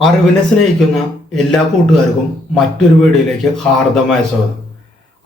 അറിവിനെ സ്നേഹിക്കുന്ന എല്ലാ കൂട്ടുകാർക്കും മറ്റൊരു വീഡിയോയിലേക്ക് ഹാർദമായ സ്വാഗതം.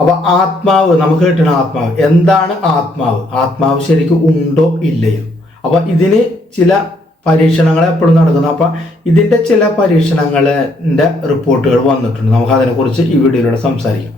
അപ്പൊ ആത്മാവ് നമുക്ക് കിട്ടുന്ന ആത്മാവ്. എന്താണ് ആത്മാവ്? ആത്മാവ് ശരിക്കും ഉണ്ടോ ഇല്ലയോ? അപ്പൊ ഇതിന് ചില പരീക്ഷണങ്ങൾ എപ്പോഴും നടക്കുന്നു. അപ്പൊ ഇതിന്റെ ചില പരീക്ഷണങ്ങളുടെ റിപ്പോർട്ടുകൾ വന്നിട്ടുണ്ട്. നമുക്ക് അതിനെക്കുറിച്ച് ഈ വീഡിയോയിലൂടെ സംസാരിക്കാം.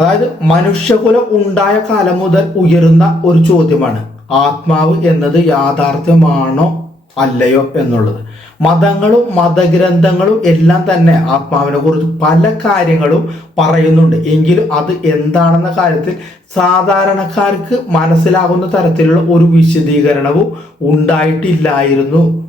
അതായത് മനുഷ്യകുലം ഉണ്ടായ കാലം മുതൽ ഉയരുന്ന ഒരു ചോദ്യമാണ്. ആത്മാവ് എന്നത് യാഥാർത്ഥ്യമാണോ അല്ലയോ എന്നുള്ളത്. മതങ്ങളും മതഗ്രന്ഥങ്ങളും എല്ലാം തന്നെ ആത്മാവിനെ കുറിച്ച് പല കാര്യങ്ങളും പറയുന്നുണ്ട്. എങ്കിലും അത് എന്താണെന്ന കാര്യത്തിൽ സാധാരണക്കാർക്ക് മനസ്സിലാകുന്ന തരത്തിലുള്ള ഒരു വിശദീകരണവും ഉണ്ടായിട്ടില്ലായിരുന്നു.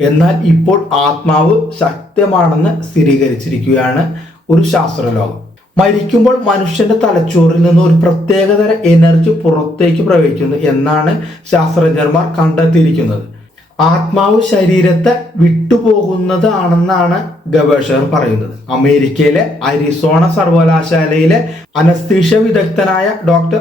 എന്നാൽ ഇപ്പോൾ ആത്മാവ് ശക്തമാണെന്ന് സ്ഥിരീകരിച്ചിരിക്കുകയാണ് ഒരു ശാസ്ത്രലോകം. മരിക്കുമ്പോൾ മനുഷ്യന്റെ തലച്ചോറിൽ നിന്ന് ഒരു പ്രത്യേകതര എനർജി പുറത്തേക്ക് പ്രവഹിക്കുന്നു എന്നാണ് ശാസ്ത്രജ്ഞന്മാർ കണ്ടെത്തിയിരിക്കുന്നത്. ആത്മാവ് ശരീരത്തെ വിട്ടുപോകുന്നതാണെന്നാണ് ഗവേഷകർ പറയുന്നത്. അമേരിക്കയിലെ അരിസോണ സർവകലാശാലയിലെ അനസ്തീഷ്യ വിദഗ്ധനായ ഡോക്ടർ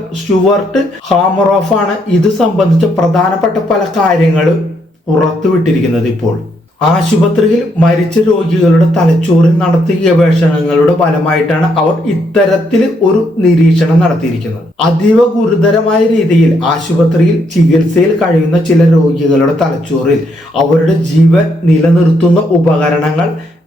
സ്റ്റുവർട്ട് ഹാമറോഫ് ആണ് ഇത് സംബന്ധിച്ച പ്രധാനപ്പെട്ട പല കാര്യങ്ങളും പുറത്തുവിട്ടിരിക്കുന്നത് ഇപ്പോൾ. ആശുപത്രിയിൽ മരിച്ച രോഗികളുടെ തലച്ചോറിൽ നടത്തിയ ഗവേഷണങ്ങളുടെ ഫലമായിട്ടാണ് അവർ ഇത്തരത്തിൽ ഒരു നിരീക്ഷണം നടത്തിയിരിക്കുന്നത്. അതീവ ഗുരുതരമായ രീതിയിൽ ആശുപത്രിയിൽ ചികിത്സയിൽ കഴിയുന്ന ചില രോഗികളുടെ തലച്ചോറിൽ അവരുടെ ജീവൻ നിലനിർത്തുന്ന ഉപകരണങ്ങൾ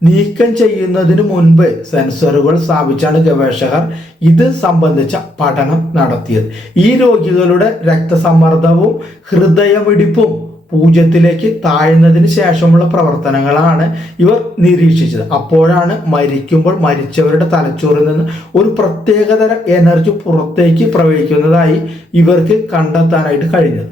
നീക്കം ചെയ്യുന്നതിന് മുൻപ് സെൻസറുകൾ സ്ഥാപിച്ചാണ് ഗവേഷകർ ഇത് സംബന്ധിച്ച പഠനം നടത്തിയത്. ഈ രോഗികളുടെ രക്തസമ്മർദ്ദവും ഹൃദയമിടിപ്പും പൂജ്യത്തിലേക്ക് താഴ്ന്നതിന് ശേഷമുള്ള പ്രവർത്തനങ്ങളാണ് ഇവർ നിരീക്ഷിച്ചത്. അപ്പോഴാണ് മരിക്കുമ്പോൾ മരിച്ചവരുടെ തലച്ചോറിൽ നിന്ന് ഒരു പ്രത്യേകതര എനർജി പുറത്തേക്ക് പ്രവഹിക്കുന്നതായി ഇവർക്ക് കണ്ടെത്താനായിട്ട് കഴിഞ്ഞത്.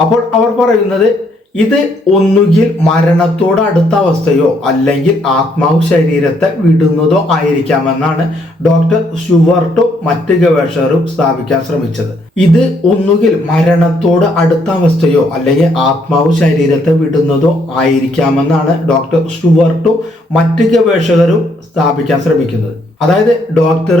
അപ്പോൾ അവർ പറയുന്നത് ഇത് ഒന്നുകിൽ മരണത്തോട് അടുത്ത അവസ്ഥയോ അല്ലെങ്കിൽ ആത്മാവ് ശരീരത്തെ വിടുന്നതോ ആയിരിക്കാമെന്നാണ് ഡോക്ടർ ഷുവർട്ടും മറ്റ് ഗവേഷകരും സ്ഥാപിക്കാൻ ശ്രമിച്ചത്. ഇത് ഒന്നുകിൽ മരണത്തോട് അടുത്ത അവസ്ഥയോ അല്ലെങ്കിൽ ആത്മാവ് ശരീരത്തെ വിടുന്നതോ ആയിരിക്കാമെന്നാണ് ഡോക്ടർ ഷുവർട്ടും മറ്റ് ഗവേഷകരും സ്ഥാപിക്കാൻ ശ്രമിക്കുന്നത്. അതായത് ഡോക്ടർ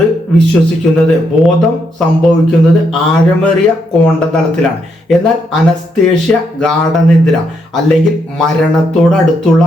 വിശ്വസിക്കുന്നത് ബോധം സംഭവിക്കുന്നത് ആഴമേറിയ കോണ്ടതലത്തിലാണ് എന്നാൽ അനസ്തേഷ്യ ഗാഠനിദ്ര അല്ലെങ്കിൽ മരണത്തോടടുത്തുള്ള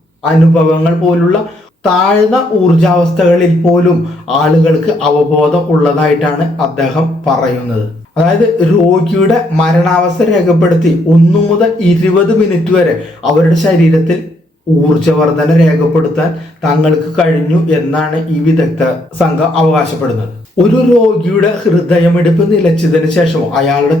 അനുഭവങ്ങൾ പോലുള്ള താഴ്ന്ന ഊർജാവസ്ഥകളിൽ പോലും ആളുകൾക്ക് അവബോധം ഉള്ളതായിട്ടാണ് അദ്ദേഹം പറയുന്നത്. അതായത് രോഗിയുടെ മരണാവസ്ഥ രേഖപ്പെടുത്തി ഒന്നു മുതൽ ഇരുപത് മിനിറ്റ് വരെ അവരുടെ ശരീരത്തിൽ ഊർജവർദ്ധന രേഖപ്പെടുത്താൻ തങ്ങൾക്ക് കഴിഞ്ഞു എന്നാണ് ഈ വിദഗ്ധ സംഘം അവകാശപ്പെടുന്നത്. ഒരു രോഗിയുടെ ഹൃദയമിടിപ്പ് നിലച്ചതിന് ശേഷം അയാളുടെ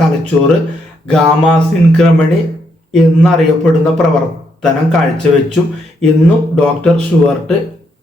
തലച്ചോറ് ഗാമാസിൻക്രമണി എന്നറിയപ്പെടുന്ന പ്രവർത്തനം കാഴ്ചവെച്ചും എന്നും ഡോക്ടർ ഷുവർട്ട്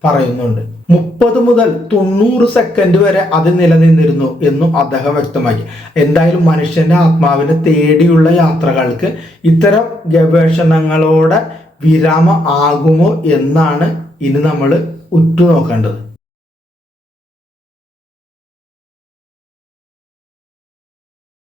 പറയുന്നുണ്ട്. മുപ്പത് മുതൽ തൊണ്ണൂറ് സെക്കൻഡ് വരെ അത് നിലനിന്നിരുന്നു എന്നും അദ്ദേഹം വ്യക്തമാക്കി. എന്തായാലും മനുഷ്യന്റെ ആത്മാവിനെ തേടിയുള്ള യാത്രകൾക്ക് ഇത്തരം ഗവേഷണങ്ങളോടെ വിരാമം ആകുമോ എന്നാണ് ഇനി നമ്മൾ ഉറ്റുനോക്കേണ്ടത്.